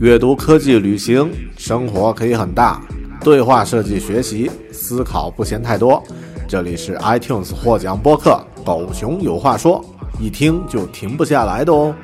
阅读、科技、旅行，生活可以很大。对话设计、学习、思考不嫌太多。这里是 iTunes 获奖播客《狗熊有话说》，一听就停不下来的哦。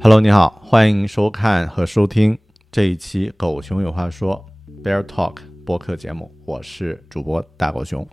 Hello，你好，欢迎收看和收听这一期《狗熊有话说》Bear Talk 播客节目，我是主播大狗熊。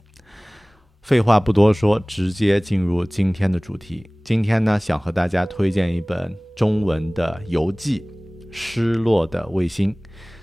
废话不多说，直接进入今天的主题。今天呢，想和大家推荐一本中文的游记《失落的卫星》，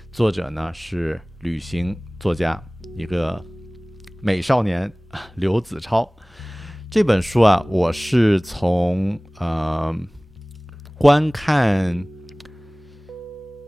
作者呢是旅行作家，一个美少年刘子超。这本书啊，我是从呃观看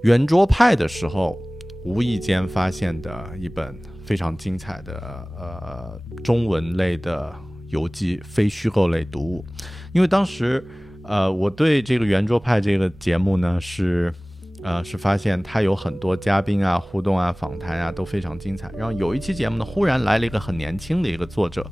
圆桌派的时候，无意间发现的一本。非常精彩的呃中文类的游记非虚构类读物，因为当时呃我对这个圆桌派这个节目呢是呃是发现它有很多嘉宾啊互动啊访谈啊都非常精彩，然后有一期节目呢忽然来了一个很年轻的一个作者，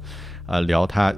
呃聊他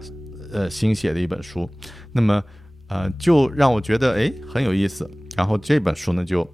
呃新写的一本书，那么呃就让我觉得哎很有意思，然后这本书呢就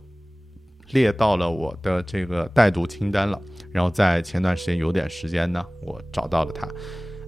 列到了我的这个待读清单了。然后在前段时间有点时间呢，我找到了他，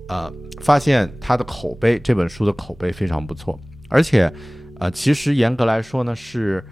呃，发现他的口碑，这本书的口碑非常不错，而且，呃，其实严格来说呢，是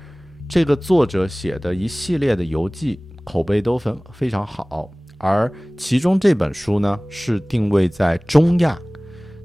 这个作者写的一系列的游记口碑都非非常好，而其中这本书呢是定位在中亚，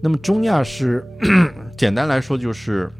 那么中亚是 简单来说就是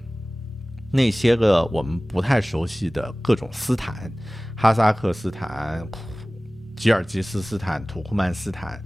那些个我们不太熟悉的各种斯坦，哈萨克斯坦。吉尔吉斯斯坦、土库曼斯坦，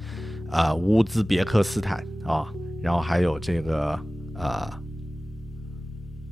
啊，乌兹别克斯坦啊，然后还有这个呃，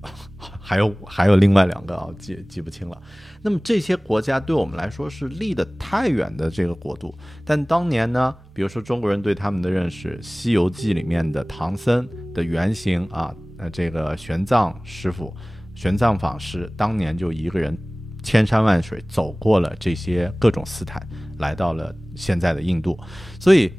还有还有另外两个啊，记记不清了。那么这些国家对我们来说是离得太远的这个国度，但当年呢，比如说中国人对他们的认识，《西游记》里面的唐僧的原型啊，呃，这个玄奘师傅、玄奘法师，当年就一个人。千山万水走过了这些各种斯坦，来到了现在的印度。所以，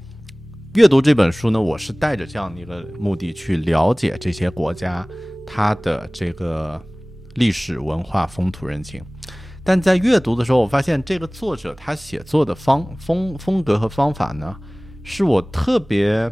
阅读这本书呢，我是带着这样的一个目的去了解这些国家它的这个历史文化、风土人情。但在阅读的时候，我发现这个作者他写作的方风风格和方法呢，是我特别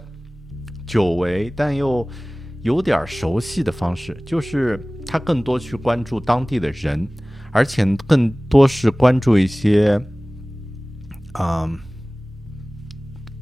久违但又有点熟悉的方式，就是他更多去关注当地的人。而且更多是关注一些，嗯，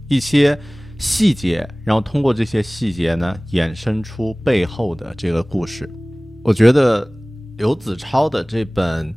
一些细节，然后通过这些细节呢，衍生出背后的这个故事。我觉得刘子超的这本《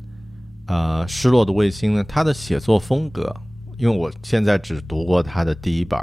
呃失落的卫星》呢，他的写作风格，因为我现在只读过他的第一本。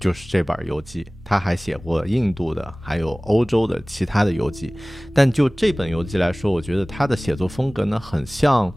就是这本游记，他还写过印度的，还有欧洲的其他的游记。但就这本游记来说，我觉得他的写作风格呢，很像，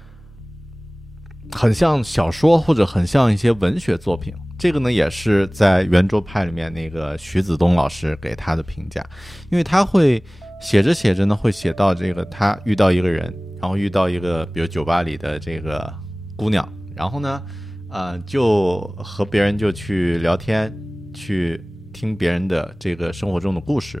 很像小说或者很像一些文学作品。这个呢，也是在圆桌派里面那个徐子东老师给他的评价，因为他会写着写着呢，会写到这个他遇到一个人，然后遇到一个比如酒吧里的这个姑娘，然后呢。啊，就和别人就去聊天，去听别人的这个生活中的故事。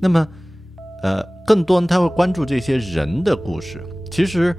那么，呃，更多人他会关注这些人的故事。其实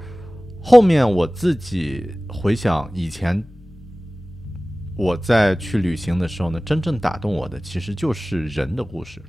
后面我自己回想以前我在去旅行的时候呢，真正打动我的其实就是人的故事。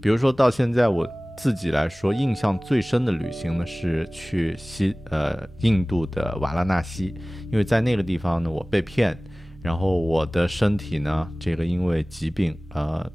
比如说到现在我自己来说，印象最深的旅行呢是去西呃印度的瓦拉纳西。因为在那个地方呢，我被骗，然后我的身体呢，这个因为疾病，呃，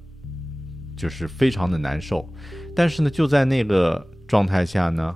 就是非常的难受。但是呢，就在那个状态下呢，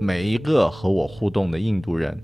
每一个和我互动的印度人，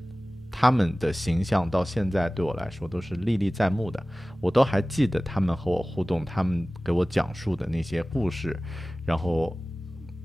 他们的形象到现在对我来说都是历历在目的，我都还记得他们和我互动，他们给我讲述的那些故事，然后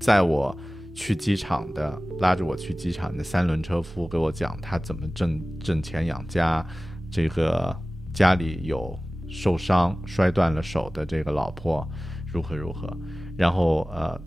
在我去机场的拉着我去机场的三轮车夫给我讲他怎么挣挣钱养家，这个家里有受伤摔断了手的这个老婆如何如何，然后呃。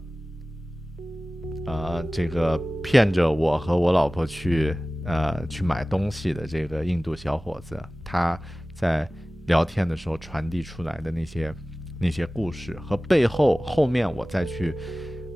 呃，这个骗着我和我老婆去呃去买东西的这个印度小伙子，他在聊天的时候传递出来的那些那些故事，和背后后面我再去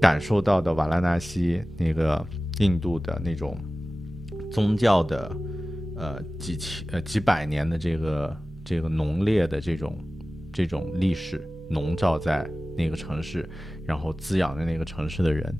感受到的瓦拉纳西那个印度的那种宗教的呃几千呃几百年的这个这个浓烈的这种这种历史笼罩在那个城市，然后滋养着那个城市的人。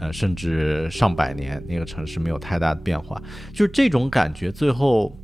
呃，甚至上百年，那个城市没有太大的变化，就是这种感觉，最后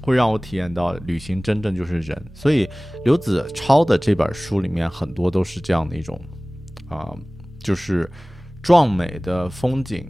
会让我体验到旅行真正就是人。所以刘子超的这本书里面很多都是这样的一种啊，就是壮美的风景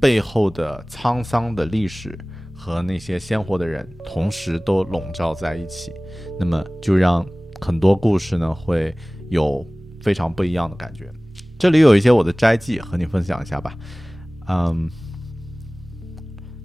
背后的沧桑的历史和那些鲜活的人同时都笼罩在一起，那么就让很多故事呢会有非常不一样的感觉。这里有一些我的摘记和你分享一下吧，嗯，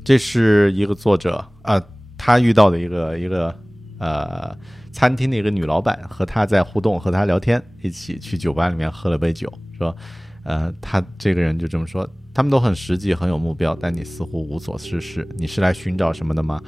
这是一个作者啊，他遇到的一个一个呃餐厅的一个女老板，和他在互动，和他聊天，一起去酒吧里面喝了杯酒，说，呃，他这个人就这么说，他们都很实际，很有目标，但你似乎无所事事，你是来寻找什么的吗？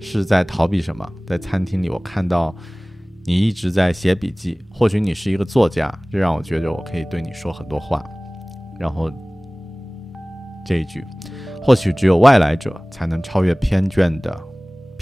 是在逃避什么？在餐厅里，我看到。你一直在写笔记，或许你是一个作家，这让我觉得我可以对你说很多话。然后这一句，或许只有外来者才能超越偏见的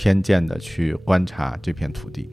偏见的去观察这片土地。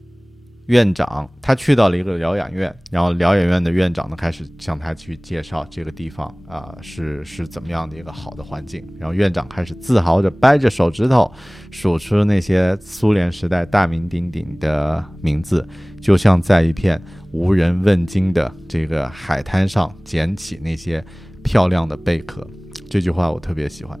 院长他去到了一个疗养院，然后疗养院的院长呢开始向他去介绍这个地方啊是是怎么样的一个好的环境。然后院长开始自豪着掰着手指头数出那些苏联时代大名鼎鼎的名字，就像在一片无人问津的这个海滩上捡起那些漂亮的贝壳。这句话我特别喜欢。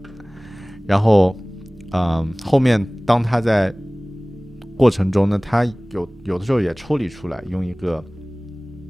然后，嗯，后面当他在。过程中呢，他有有的时候也抽离出来，用一个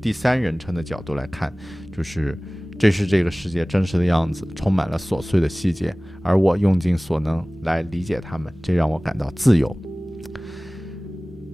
第三人称的角度来看，就是这是这个世界真实的样子，充满了琐碎的细节，而我用尽所能来理解他们，这让我感到自由。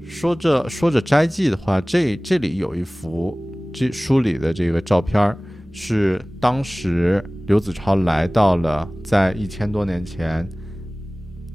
说着说着摘记的话，这这里有一幅这书里的这个照片儿，是当时刘子超来到了在一千多年前。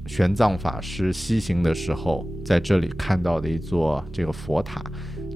玄奘法师西行的时候，在这里看到的一座这个佛塔，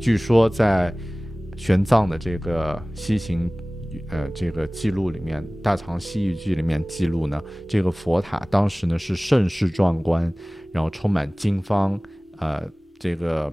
据说在玄奘的这个西行，呃，这个记录里面，《大唐西域记》里面记录呢，这个佛塔当时呢是盛世壮观，然后充满经方，呃，这个。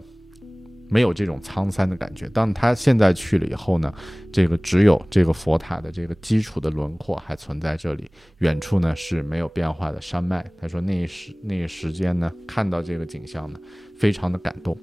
没有这种沧桑的感觉。当他现在去了以后呢，这个只有这个佛塔的这个基础的轮廓还存在这里，远处呢是没有变化的山脉。他说那一时那一时间呢，看到这个景象呢，非常的感动。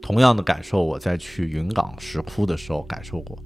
同样的感受，我在去云冈石窟的时候感受过。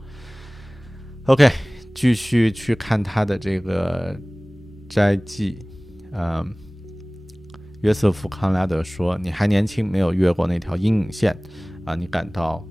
OK，继续去看他的这个斋记，嗯。约瑟夫·康拉德说：“你还年轻，没有越过那条阴影线，啊，你感到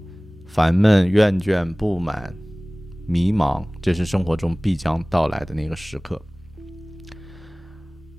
烦闷、厌倦、不满、迷茫，这是生活中必将到来的那个时刻。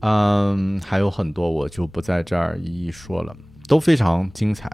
嗯，还有很多，我就不在这儿一一说了，都非常精彩，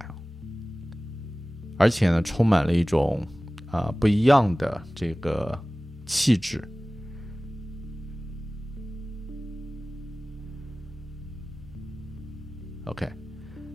而且呢，充满了一种啊不一样的这个气质。” OK，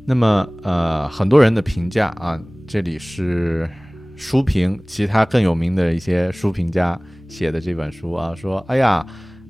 那么呃，很多人的评价啊，这里是书评，其他更有名的一些书评家写的这本书啊，说，哎呀，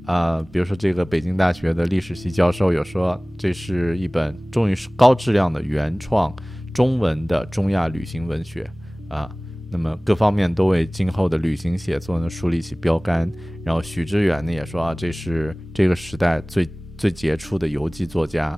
啊，比如说这个北京大学的历史系教授有说，这是一本终于是高质量的原创中文的中亚旅行文学啊，那么各方面都为今后的旅行写作呢树立起标杆。然后许知远呢也说啊，这是这个时代最最杰出的游记作家。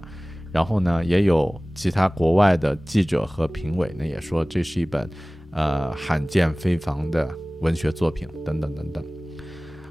然后呢，也有其他国外的记者和评委呢，也说这是一本，呃，罕见非凡的文学作品，等等等等。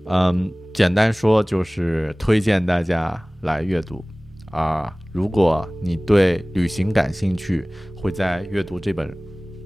嗯，简单说就是推荐大家来阅读。啊，如果你对旅行感兴趣，会在阅读这本《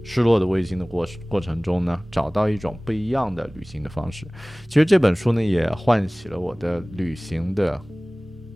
失落的卫星》的过过程中呢，找到一种不一样的旅行的方式。其实这本书呢，也唤起了我的旅行的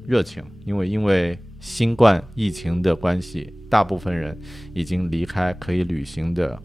热情，因为因为新冠疫情的关系，大部分人已经离开可以旅行的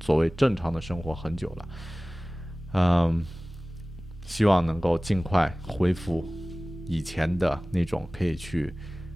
所谓正常的生活很久了。嗯，希望能够尽快恢复。以前的那种可以去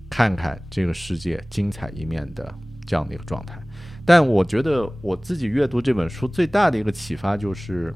看看这个世界精彩一面的这样的一个状态，但我觉得我自己阅读这本书最大的一个启发就是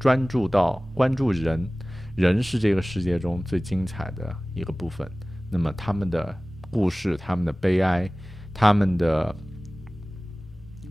专注到关注人，人是这个世界中最精彩的一个部分。那么他们的故事、他们的悲哀、他们的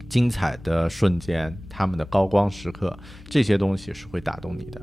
精彩的瞬间、他们的高光时刻，这些东西是会打动你的。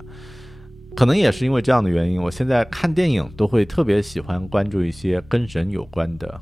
可能也是因为这样的原因，我现在看电影都会特别喜欢关注一些跟人有关的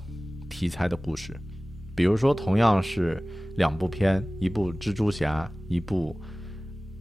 题材的故事。比如说，同样是两部片，一部蜘蛛侠，一部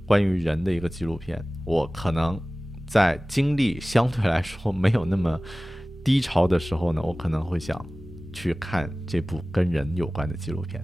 关于人的一个纪录片，我可能在经历相对来说没有那么低潮的时候呢，我可能会想去看这部跟人有关的纪录片。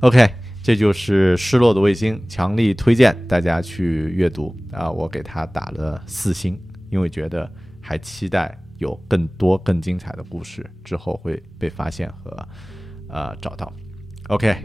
OK。这就是失落的卫星，强力推荐大家去阅读啊！我给他打了四星，因为觉得还期待有更多更精彩的故事之后会被发现和呃找到。OK，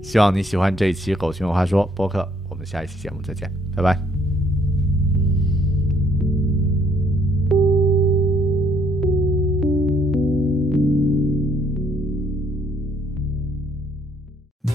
希望你喜欢这一期《狗熊有话说》播客，我们下一期节目再见，拜拜。